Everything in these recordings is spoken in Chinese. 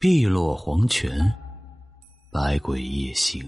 碧落黄泉，百鬼夜行。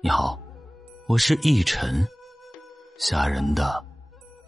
你好，我是逸晨。吓人的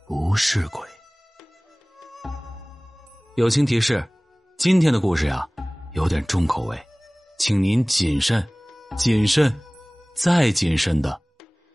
不是鬼。友情提示：今天的故事呀，有点重口味，请您谨慎、谨慎再谨慎的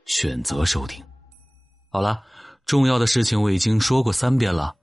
选择收听。好了，重要的事情我已经说过三遍了，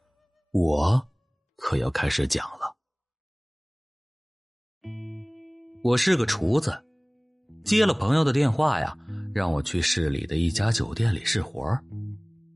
我可要开始讲了。我是个厨子，接了朋友的电话呀，让我去市里的一家酒店里试活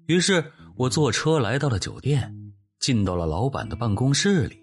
于是我坐车来到了酒店，进到了老板的办公室里。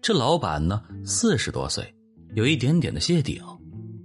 这老板呢，四十多岁，有一点点的谢顶，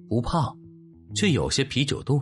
不胖，却有些啤酒肚，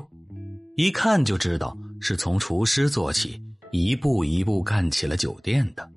一看就知道是从厨师做起，一步一步干起了酒店的。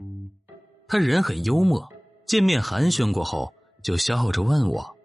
他人很幽默，见面寒暄过后，就笑着问我。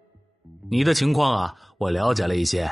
你的情况啊，我了解了一些，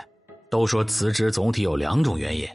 都说辞职总体有两种原因。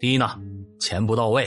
第一呢，钱不到位；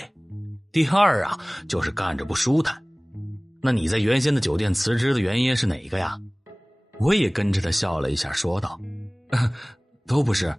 第二啊，就是干着不舒坦。那你在原先的酒店辞职的原因是哪一个呀？我也跟着他笑了一下，说道：“ 都不是，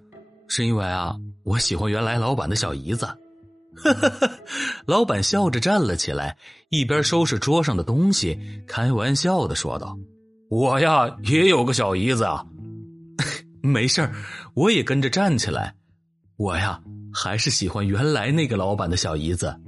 是因为啊，我喜欢原来老板的小姨子。” 老板笑着站了起来，一边收拾桌上的东西，开玩笑的说道：“我呀，也有个小姨子啊。”没事儿，我也跟着站起来。我呀，还是喜欢原来那个老板的小姨子。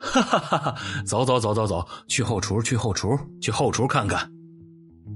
哈哈哈哈！走走走走走，去后厨，去后厨，去后厨看看。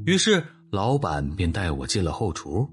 于是老板便带我进了后厨。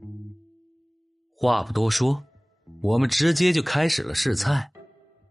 话不多说，我们直接就开始了试菜。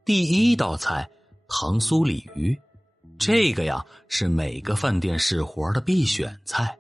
第一道菜糖酥鲤鱼，这个呀是每个饭店试活的必选菜。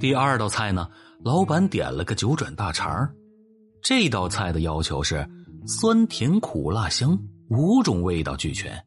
第二道菜呢？老板点了个九转大肠，这道菜的要求是酸甜苦辣香五种味道俱全，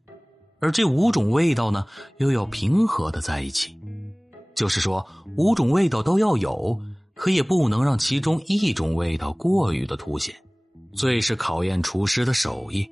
而这五种味道呢又要平和的在一起，就是说五种味道都要有，可也不能让其中一种味道过于的凸显，最是考验厨师的手艺。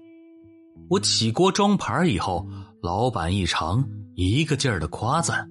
我起锅装盘以后，老板一尝，一个劲儿的夸赞。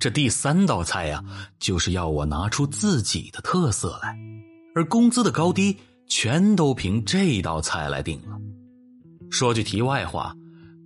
这第三道菜呀，就是要我拿出自己的特色来，而工资的高低全都凭这道菜来定了。说句题外话，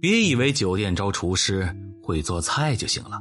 别以为酒店招厨师会做菜就行了，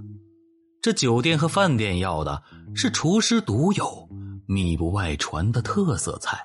这酒店和饭店要的是厨师独有、秘不外传的特色菜。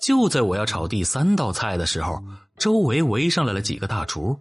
就在我要炒第三道菜的时候，周围围上来了几个大厨，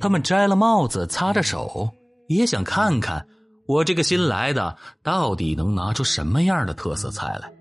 他们摘了帽子，擦着手。也想看看我这个新来的到底能拿出什么样的特色菜来。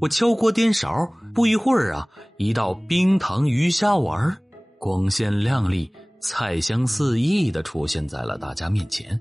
我敲锅颠勺，不一会儿啊，一道冰糖鱼虾丸光鲜亮丽、菜香四溢的出现在了大家面前。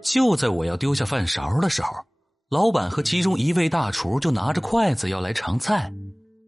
就在我要丢下饭勺的时候，老板和其中一位大厨就拿着筷子要来尝菜。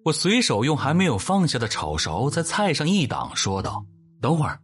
我随手用还没有放下的炒勺在菜上一挡，说道：“等会儿。”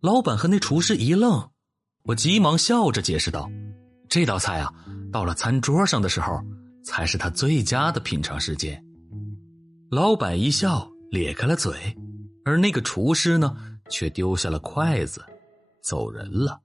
老板和那厨师一愣，我急忙笑着解释道：“这道菜啊，到了餐桌上的时候，才是他最佳的品尝时间。”老板一笑，咧开了嘴，而那个厨师呢，却丢下了筷子，走人了。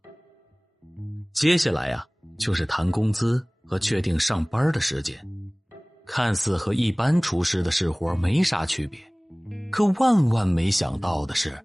接下来呀，就是谈工资和确定上班的时间，看似和一般厨师的试活没啥区别，可万万没想到的是。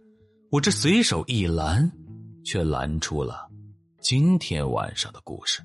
我这随手一拦，却拦出了今天晚上的故事。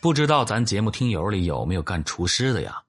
不知道咱节目听友里有没有干厨师的呀？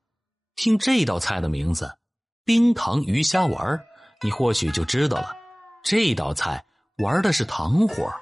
听这道菜的名字“冰糖鱼虾丸”，你或许就知道了，这道菜玩的是糖活。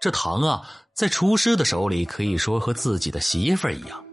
这糖啊，在厨师的手里可以说和自己的媳妇儿一样，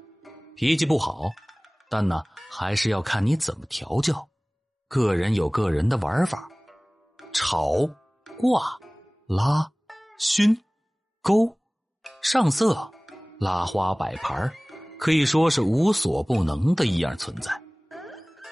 脾气不好，但呢。还是要看你怎么调教，个人有个人的玩法，炒、挂、拉、熏、勾、上色、拉花摆盘可以说是无所不能的一样存在。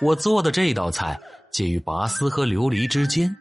我做的这道菜介于拔丝和琉璃之间，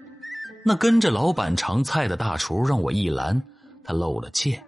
那跟着老板尝菜的大厨让我一拦，他露了怯，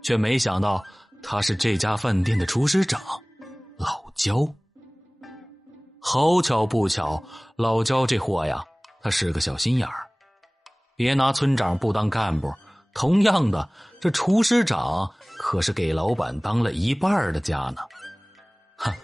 却没想到他是这家饭店的厨师长，老焦。好巧不巧，老焦这货呀，他是个小心眼儿。别拿村长不当干部，同样的，这厨师长可是给老板当了一半的家呢。哈，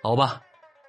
好吧，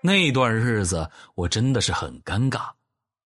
那段日子我真的是很尴尬。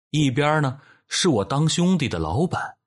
一边呢是我当兄弟的老板，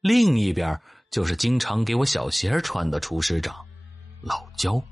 另一边就是经常给我小鞋穿的厨师长老焦。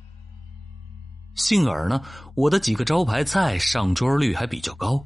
幸而呢，我的几个招牌菜上桌率还比较高，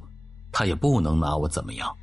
他也不能拿我怎么样。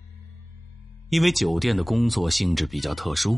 因为酒店的工作性质比较特殊，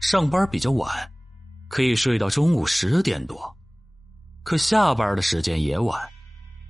上班比较晚，可以睡到中午十点多，可下班的时间也晚，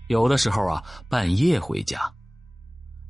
有的时候啊半夜回家，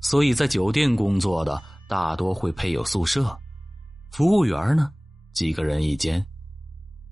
所以在酒店工作的大多会配有宿舍，服务员呢几个人一间，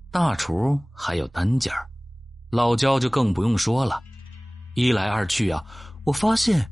大厨还有单间老焦就更不用说了，一来二去啊，我发现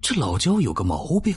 这老焦有个毛病。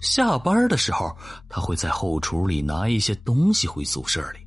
下班的时候，他会在后厨里拿一些东西回宿舍里。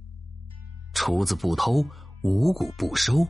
厨子不偷，五谷不收。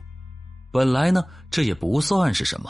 本来呢，这也不算是什么，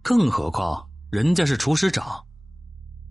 更何况人家是厨师长。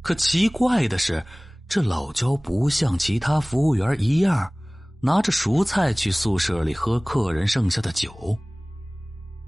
可奇怪的是，这老焦不像其他服务员一样，拿着熟菜去宿舍里喝客人剩下的酒。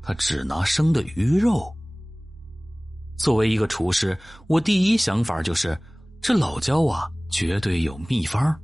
他只拿生的鱼肉。作为一个厨师，我第一想法就是。这老焦啊，绝对有秘方，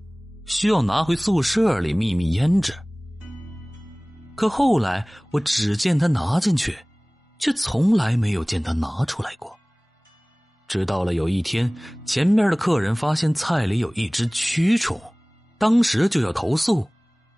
需要拿回宿舍里秘密腌制。可后来我只见他拿进去，却从来没有见他拿出来过。直到了有一天，前面的客人发现菜里有一只蛆虫，当时就要投诉，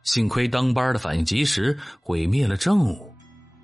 幸亏当班的反应及时，毁灭了证物。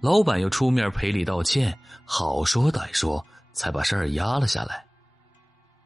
老板又出面赔礼道歉，好说歹说，才把事儿压了下来。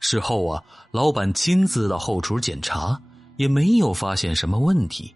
事后啊，老板亲自到后厨检查，也没有发现什么问题。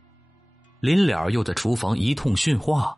临了又在厨房一通训话。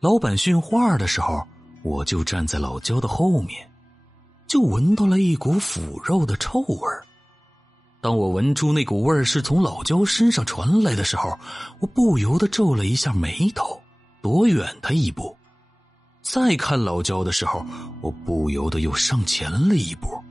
老板训话的时候，我就站在老焦的后面，就闻到了一股腐肉的臭味当我闻出那股味是从老焦身上传来的时候，我不由得皱了一下眉头，躲远他一步。再看老焦的时候，我不由得又上前了一步。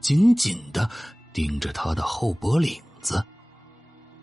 紧紧的盯着他的后脖领子，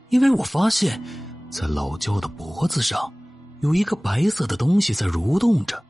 因为我发现，在老焦的脖子上有一个白色的东西在蠕动着。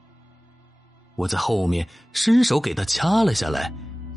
我在后面伸手给他掐了下来，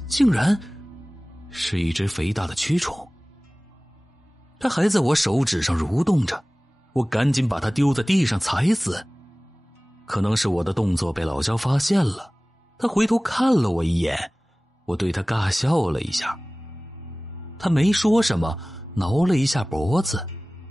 竟然是一只肥大的蛆虫。它还在我手指上蠕动着，我赶紧把它丢在地上踩死。可能是我的动作被老焦发现了，他回头看了我一眼。我对他尬笑了一下，他没说什么，挠了一下脖子，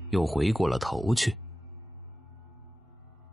又回过了头去。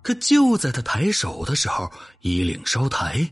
可就在他抬手的时候，衣领稍抬，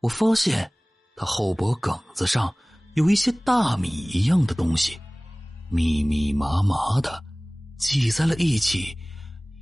我发现他后脖梗子上有一些大米一样的东西，密密麻麻的挤在了一起，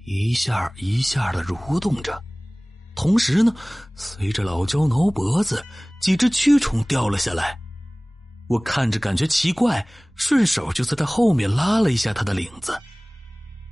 一下一下的蠕动着。同时呢，随着老焦挠脖子，几只蛆虫掉了下来。我看着感觉奇怪，顺手就在他后面拉了一下他的领子，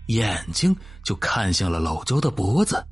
眼睛就看向了老焦的脖子。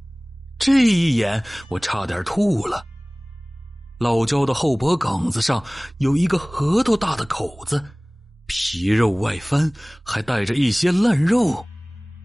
这一眼，我差点吐了。老焦的后脖梗子上有一个核桃大的口子，皮肉外翻，还带着一些烂肉。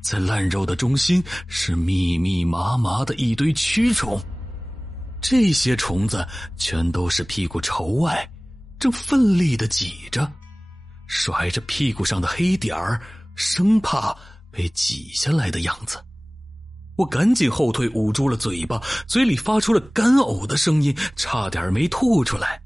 在烂肉的中心是密密麻麻的一堆蛆虫，这些虫子全都是屁股朝外，正奋力的挤着，甩着屁股上的黑点儿，生怕被挤下来的样子。我赶紧后退，捂住了嘴巴，嘴里发出了干呕的声音，差点没吐出来。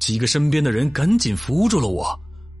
几个身边的人赶紧扶住了我。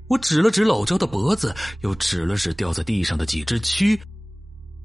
我指了指老焦的脖子，又指了指掉在地上的几只蛆。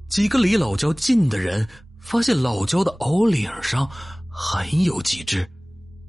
几个离老焦近的人发现老焦的袄领上还有几只，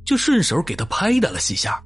就顺手给他拍打了几下。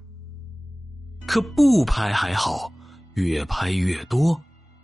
可不拍还好，越拍越多。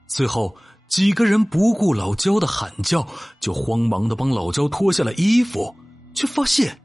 最后几个人不顾老焦的喊叫，就慌忙的帮老焦脱下了衣服，却发现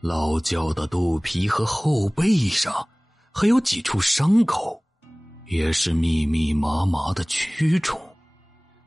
老焦的肚皮和后背上。还有几处伤口，也是密密麻麻的蛆虫，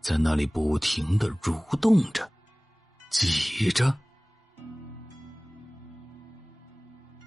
在那里不停的蠕动着，挤着。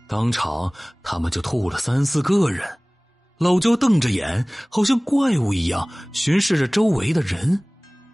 当场他们就吐了三四个人。老焦瞪着眼，好像怪物一样巡视着周围的人，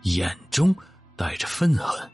眼中带着愤恨。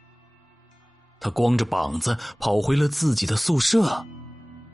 他光着膀子跑回了自己的宿舍，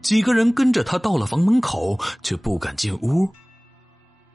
几个人跟着他到了房门口，却不敢进屋。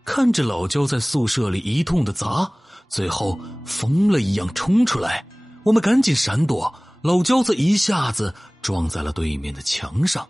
看着老焦在宿舍里一通的砸，最后疯了一样冲出来，我们赶紧闪躲。老焦子一下子撞在了对面的墙上，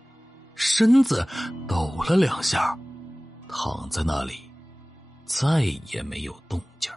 身子抖了两下。躺在那里，再也没有动静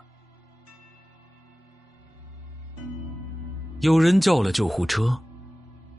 有人叫了救护车，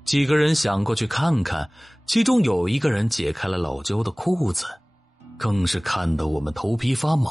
几个人想过去看看，其中有一个人解开了老焦的裤子，更是看得我们头皮发麻。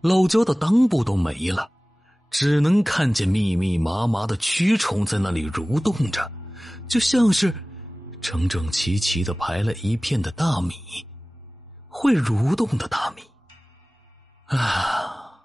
老焦的裆部都没了，只能看见密密麻麻的蛆虫在那里蠕动着，就像是整整齐齐的排了一片的大米。会蠕动的大米啊！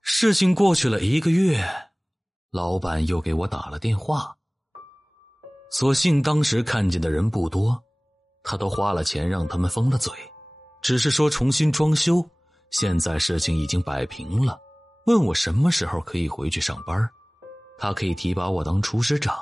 事情过去了一个月，老板又给我打了电话。所幸当时看见的人不多，他都花了钱让他们封了嘴，只是说重新装修。现在事情已经摆平了，问我什么时候可以回去上班，他可以提拔我当厨师长。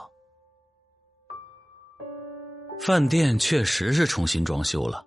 饭店确实是重新装修了，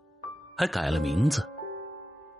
还改了名字，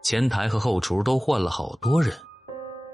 前台和后厨都换了好多人，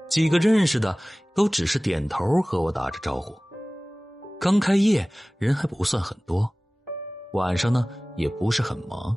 几个认识的都只是点头和我打着招呼。刚开业，人还不算很多，晚上呢也不是很忙。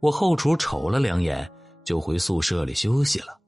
我后厨瞅了两眼，就回宿舍里休息了。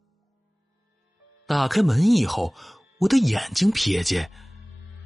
打开门以后，我的眼睛瞥见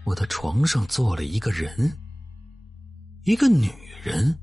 我的床上坐了一个人。一个女人，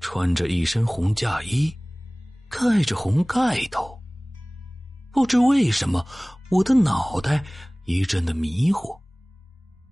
穿着一身红嫁衣，盖着红盖头。不知为什么，我的脑袋一阵的迷糊。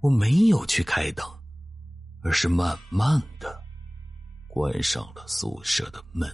我没有去开灯，而是慢慢的关上了宿舍的门。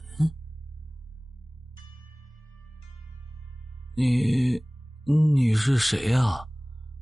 你，你是谁啊？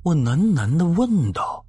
我喃喃的问道。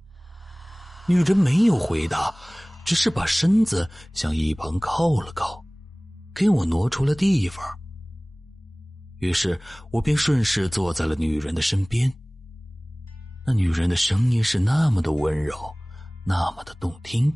女人没有回答。只是把身子向一旁靠了靠，给我挪出了地方。于是我便顺势坐在了女人的身边。那女人的声音是那么的温柔，那么的动听。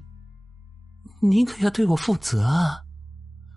你可要对我负责啊！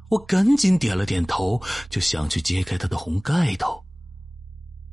我赶紧点了点头，就想去揭开她的红盖头。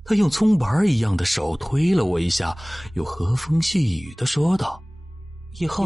她用葱白一样的手推了我一下，又和风细雨的说道。以后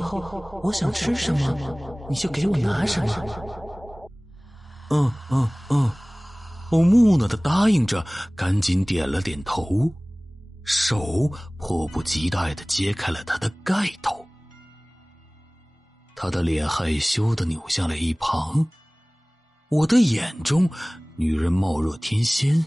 我想吃什么，你就给我拿什么。嗯嗯嗯，我木讷的答应着，赶紧点了点头，手迫不及待的揭开了他的盖头。他的脸害羞的扭向了一旁，我的眼中，女人貌若天仙，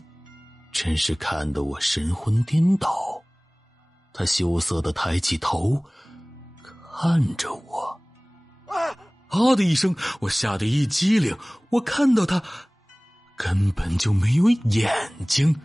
真是看得我神魂颠倒。她羞涩的抬起头。看着我，啊的一声，我吓得一激灵。我看到他根本就没有眼睛，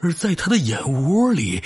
而在他的眼窝里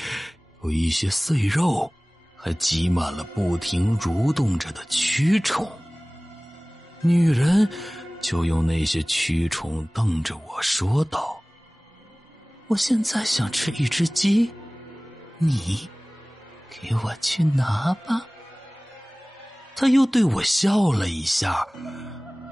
有一些碎肉，还挤满了不停蠕动着的蛆虫。女人就用那些蛆虫瞪着我说道：“我现在想吃一只鸡，你给我去拿吧。”他又对我笑了一下，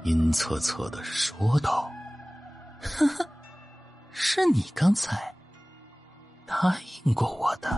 阴恻恻的说道：“呵呵，是你刚才答应过我的。”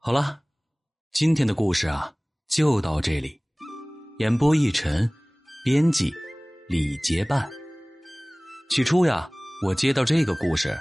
好了，今天的故事啊就到这里。演播一晨，编辑李结伴。起初呀，我接到这个故事，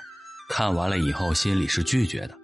看完了以后心里是拒绝的。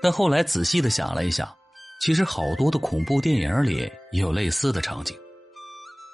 但后来仔细的想了一想，其实好多的恐怖电影里也有类似的场景。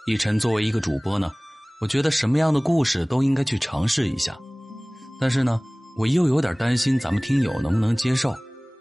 一晨作为一个主播呢，我觉得什么样的故事都应该去尝试一下。但是呢，我又有点担心咱们听友能不能接受，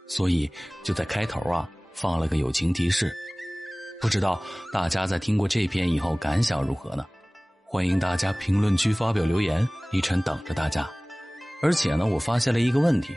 所以就在开头啊放了个友情提示。不知道大家在听过这篇以后感想如何呢？欢迎大家评论区发表留言，一晨等着大家。而且呢，我发现了一个问题，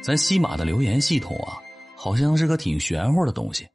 咱西马的留言系统啊，好像是个挺玄乎的东西。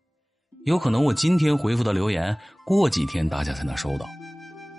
有可能我今天回复的留言，过几天大家才能收到，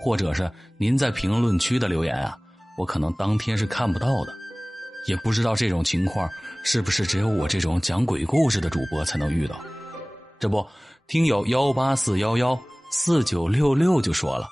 或者是您在评论区的留言啊，我可能当天是看不到的。也不知道这种情况是不是只有我这种讲鬼故事的主播才能遇到。这不，听友幺八四幺幺四九六六就说了，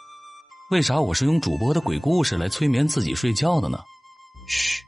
为啥我是用主播的鬼故事来催眠自己睡觉的呢？嘘，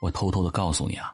我偷偷的告诉你啊，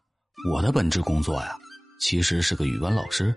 我的本职工作呀，其实是个语文老师，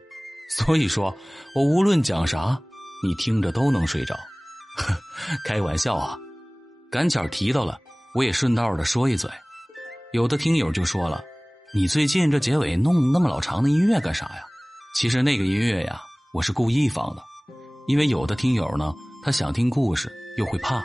所以说我无论讲啥，你听着都能睡着。开玩笑啊，赶巧提到了，我也顺道的说一嘴。有的听友就说了：“你最近这结尾弄那么老长的音乐干啥呀？”其实那个音乐呀，我是故意放的，因为有的听友呢，他想听故事又会怕，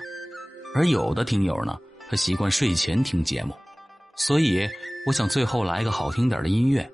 而有的听友呢，他习惯睡前听节目，所以我想最后来个好听点的音乐，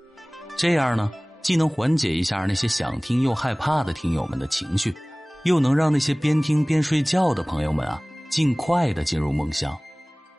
这样呢，既能缓解一下那些想听又害怕的听友们的情绪，又能让那些边听边睡觉的朋友们啊，尽快的进入梦乡。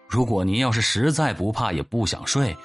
如果您要是实在不怕也不想睡，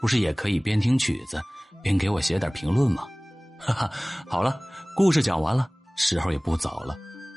不是也可以边听曲子边给我写点评论吗？哈哈，好了，故事讲完了，时候也不早了，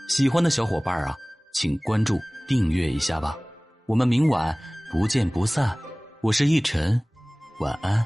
喜欢的小伙伴啊，请关注订阅一下吧，我们明晚不见不散。我是逸晨，晚安。